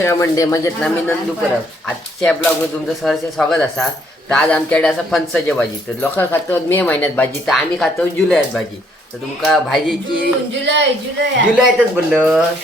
म्हणजे म्हणजे ना मी नंदू परब. आजच्या ब्लॉगमध्ये तुमचं सहर्ष स्वागत असा. तर आज आमच्याकडे असं फणसाची भाजी. तर लोक खातो मे महिन्यात भाजी तर आम्ही खातो जुलयात भाजी. तर तुमका भाजीची जुलै जुलै. जुलयातच बोललं.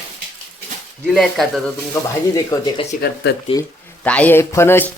जुलयात खातो तर तुमका भाजी दाखवते कशी करतात ती. तर आई एक फणस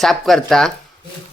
साफ करता.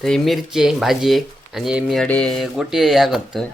तर ही मिरची भाजी आणि मी अडे गोटे ह्या करतोय.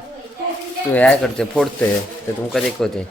तू ह्या करतोय फोडतोय. तर तुमका दाखवते.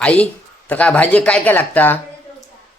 आई? तर काय भाजी काय काय लागता?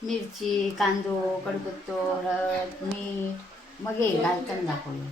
मिरची कांदो कडपत्तो हळद मीठ. मग हे घालताना दाखवलं.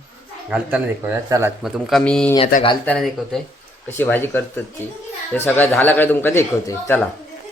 घालताना दाखवूया. चला मग तुमका मी आता घालताना दाखवतोय. कशी भाजी करतात ती. ते सगळं झाला काय तुमका दाखवते चला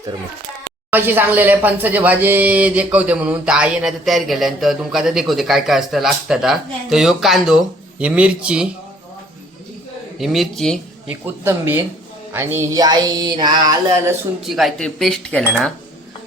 तर मग. कशी सांगलेलं आहे फणसाची भाजी दाखवते म्हणून. तर आई नाही तर तयार केल्यानंतर तुमका आता दाखवते काय काय असतं लागतं आता तर ह्यो कांदो ही मिरची ही मिरची ही कोथंबीर आणि ही आई ना आलं लसूणची काहीतरी पेस्ट केलं ना.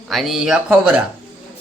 आणि ह्या खोबरा.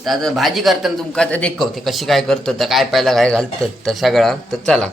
तर आता भाजी करताना तुमका आता दाखवते कशी काय करतो तर काय पहिला काय घालतात तर सगळा. तर चला.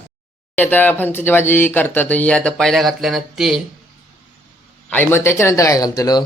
आता फणसाची भाजी करतात ही आता पहिल्या घातल्यानं तेल आई मग त्याच्यानंतर काय घालतलं?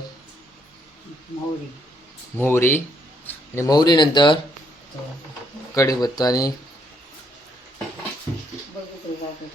मोहरी. मोहरी. आणि मोहरी नंतर कढीपत्ता आणि बघू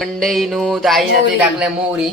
मंडईनू तर आईने ते टाकलंय मोहरी.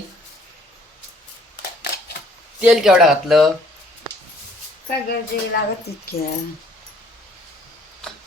तेल केवढा घातलं? काय गरजे लागत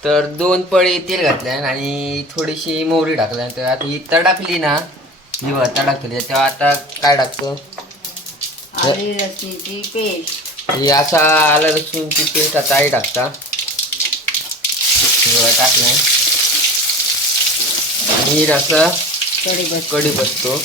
तर दोन पळी तेल घातल्या आणि थोडीशी मोहरी टाकल्या. तर आता ही तडाकली ना ही तडाकली तेव्हा आता काय टाकतो? आली पेस्ट. ही असा आलं लसूणची पेस्ट आता आई टाकता. टाकलाय. आणि असं कढीपत्ता. कढी बसतो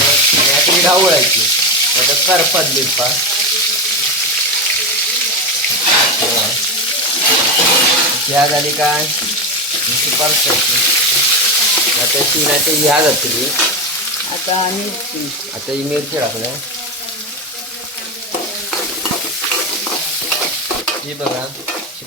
आणि आता ही ढावळायची आता करपत बिरपा ह्या झाली काय? नुसती परतायची आता तर ह्या जातली. आता मिरची आता ही मिरची टाकल्या ही बघा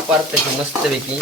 परतायची मस्तपैकी.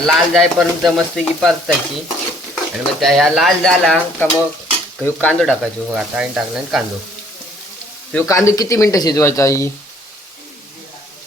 लाल जायपर्यंत मस्तपैकी परतायची. आणि मग त्या ह्या लाल झाला का मग ह्यो कांदो टाकायचो बघा आता आईने टाकला आणि कांदो. ह्यो कांदो किती मिनिटं शिजवायचा आई?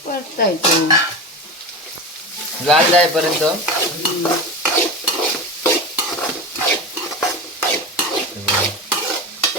परतायचं. लाल जायपर्यंत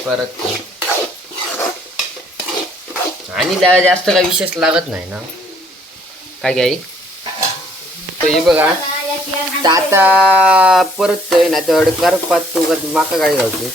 परत. आणि त्याला जास्त काही विशेष लागत नाही ना. काय घ्याई हे बघा. तर आता परत ना तर करपात तू कर माका गाडी घालते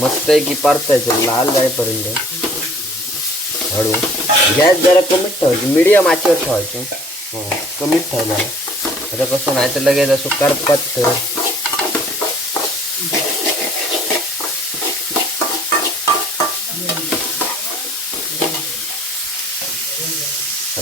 मस्त आहे की परतायचं लाल जायपर्यंत हळू. गॅस जरा कमीच ठेवायची मीडियम आचेवर ठेवायची. कमीच ठेवायला आता कसं नाही तर लगेच असं करपत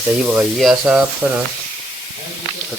आता ही बघा ही असा फणस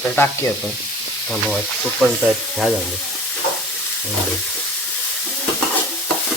तर टाकी आपण. थांबवा पण ह्या झाले. म्हणजे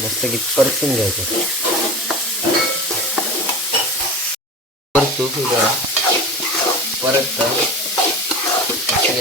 मस्त की परतून घ्यायचं. परतू किंवा परत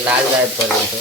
लाल जायपर्यंत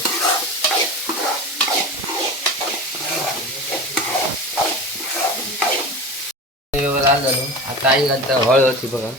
हे लाल झालो. आता आई घालता हळद होती बघा.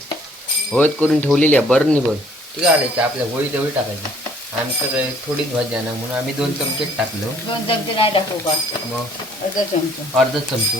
हळद करून ठेवलेली आहे बरं बघ ती घालायची आपल्या होळी तेवढी टाकायची. आमचं थोडीच भाजी ना म्हणून आम्ही दोन चमचेच टाकलो. दोन चमचे नाही टाकू का? मग? अर्धा चमचा. अर्धा चमचो.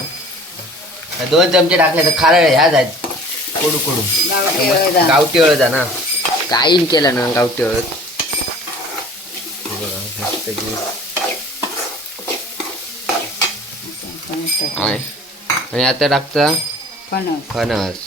दोन चमचे टाकले तर खारळ ह्या जायत कोडू कोडू. गावठी हळद आण. आहे ना काही केलं ना गावठी हळद. आणि आता टाकता फणस. फणस.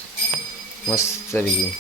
मस्त पैकी.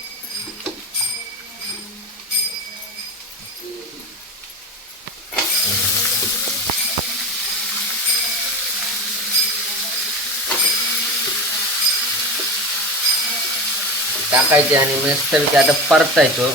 टाकायचे आणि मस्तपैकी आता परतायचो.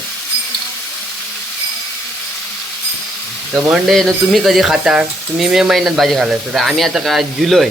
तर म्हणजे ना तुम्ही कधी खाता? तुम्ही मे महिन्यात भाजी खाल्ला तर आम्ही आता काय जुलै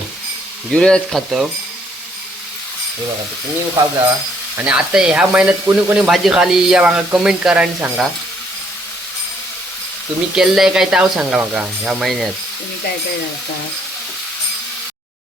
जुलैत खातो. बघा तुम्ही खाऊ घ्या आणि आता ह्या महिन्यात कोणी कोणी भाजी खाली या मागा कमेंट करा आणि सांगा. तुम्ही केलंय काय ताव सांगा मला ह्या महिन्यात. तुम्ही काय काय घालता?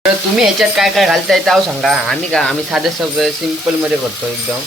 तर तुम्ही ह्याच्यात काय काय घालताय ताव सांगा. आम्ही का आम्ही साधं सगळं सिंपलमध्ये करतो एकदम.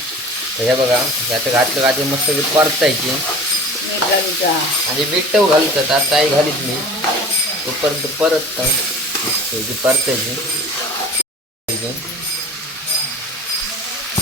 तर हे बघा आता घातलं घातलं मस्त परतायची. आणि मीठ घालतात आता आई घालीत मी. तो परत परत परतायची.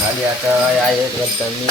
खाली आता आहे घालता मी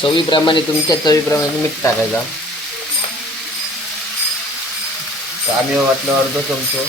चवीप्रमाणे तुमच्या चवीप्रमाणे मीठ टाकायचा. तर आम्ही वाटलं अर्ध चमचो.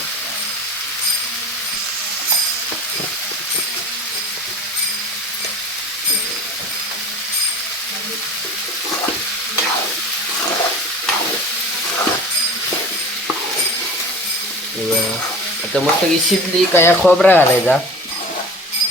Yeah. आता मस्त की शिजली का ह्या खोबरा घालायचा?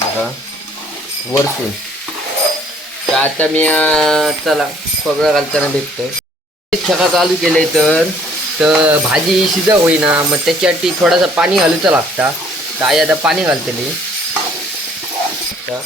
बघा. वरतून. तर आता मी चला खोबरा घालताना भेटतोय. छका चालू केले तर तर भाजी शिजा होईना मग त्याच्यासाठी थोडासा पाणी घालूचा लागता. तर आई आता पाणी घालतली आता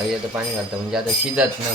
आई आता पाणी घालतं म्हणजे आता शिजत ना.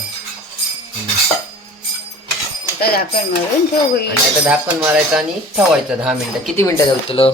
आता झाकण मारून ठेव होईल आणि आता झाकण मारायचं आणि ठेवायचं दहा मिनिटं. किती मिनिटं जाऊ तुला?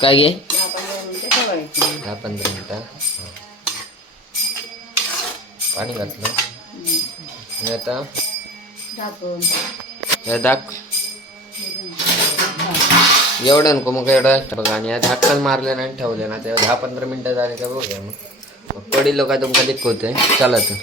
काय घे दहा पंधरा मिनिटं ठेवायची. दहा पंधरा मिनिटं. पाणी घातलं. आणि आता? झाकून हे दाख. एवढं नको मग एवढं. बघा आणि आता झाकण मारलं नाही ठेवलं ना तेव्हा दहा पंधरा मिनिटं झाले का बघूया मग. मग लोक तुमका दिखवतोय चला तर.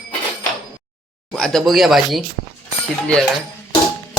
आता बघूया भाजी. शिजली आहे.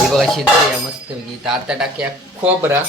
ही बघा शिजली आहे मस्त तर आता टाक्या खोबरा.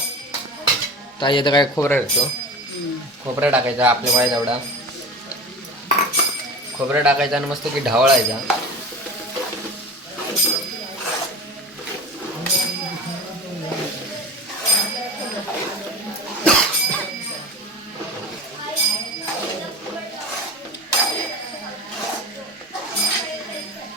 तर आता काय खोबरा टाकतो? खोबरा टाकायचा आपल्या पाय एवढा खोबरा टाकायचा आणि मस्त की ढावळायचा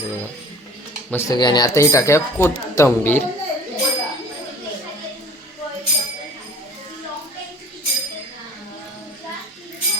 बघा. मस्त आणि आता ही टाकूया कोथंबीर.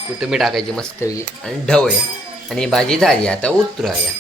कोथिंबीर टाकायची मस्त आणि ढवळ्या आणि भाजी झाली. आता उतरूया.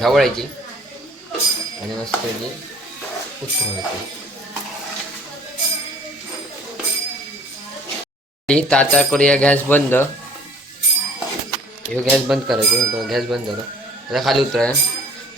ढवळायची. आणि मस्त उतरवायची. ताचा करूया गॅस बंद. ह्यो गॅस बंद करायचो. गॅस बंद झाला आता खाली उतराय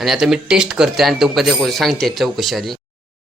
आणि आता मी टेस्ट करते आणि तुमका ते सांगते चौकशी आधी.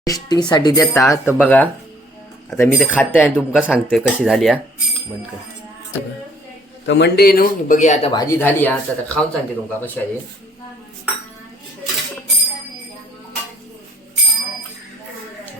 टेस्टिंगसाठी देता तर बघा. आता मी ते खाते आणि तुमका सांगते कशी झाली हा. बंद कर. तर मंडळी नू बघी आता भाजी झाली हा. तर आता खाऊन सांगते तुमका कशी आली.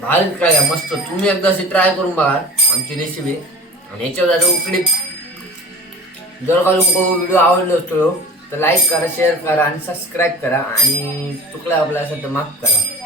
भाजी काय मस्त. तुम्ही एकदा अशी ट्राय करून बघा आमची रेसिपी आणि याच्यावर आता उकडीत जर का तुमको व्हिडिओ आवडला असतो हो. तर लाईक करा शेअर करा आणि सबस्क्राईब करा आणि चुकला आपला असेल तर माफ करा.